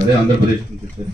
అదే ఆంధ్రప్రదేశ్ నుంచి వచ్చారు.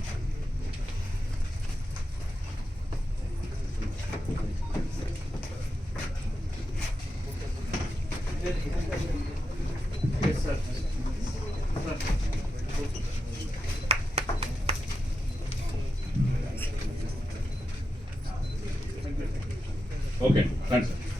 Okay thanks sir.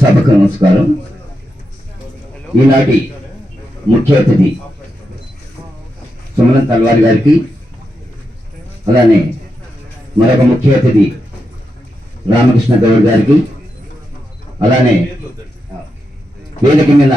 సభకు నమస్కారం. ఈనాటి ముఖ్య అతిథి సుమన్ తల్వార్ గారికి అలానే మరొక ముఖ్య అతిథి రామకృష్ణ గౌడ్ గారికి అలానే వేదిక మీద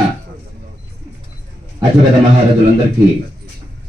అతిపెద్ద మహారాజులందరికీ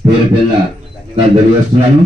పేరు పేరున నేను తెలియజేస్తున్నాను.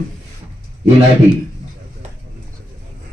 ఈనాటి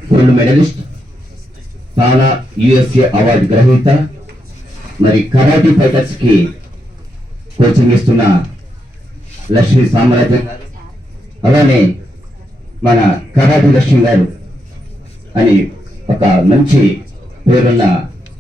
gold medallist TANA USA award గ్రహీత మరి కరాటీ ఫైటర్స్కి కోచింగ్ ఇస్తున్న లక్ష్మీ సామ్రాజ్యం గారు అలానే మన కరాటి లక్ష్మి గారు అని ఒక మంచి పేరున్న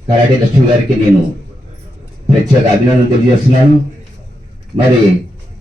కరాటి లక్ష్మి గారికి నేను ప్రత్యేక అభినందన తెలియజేస్తున్నాను. మరి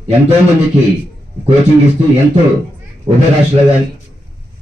ఎంతో మందికి కోచింగ్ ఇస్తూ ఎంతో ఉభయ రాష్ట్రాలు కానీ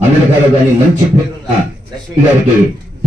అమెరికాలో కానీ మంచి పేరున్న లక్ష్మి గారికి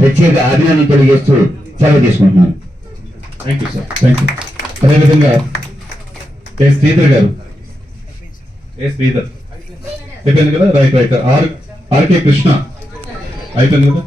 ప్రత్యేక అభినందన తెలియజేస్తూ సెలవు తీసుకుంటున్నాను. Thank you sir thank you అదేవిధంగా ఏ శ్రీధర్ గారు. ఏ శ్రీధర్. అయిపోయింది కదా? Right right. R RK Krishna. అయిపోయింది కదా?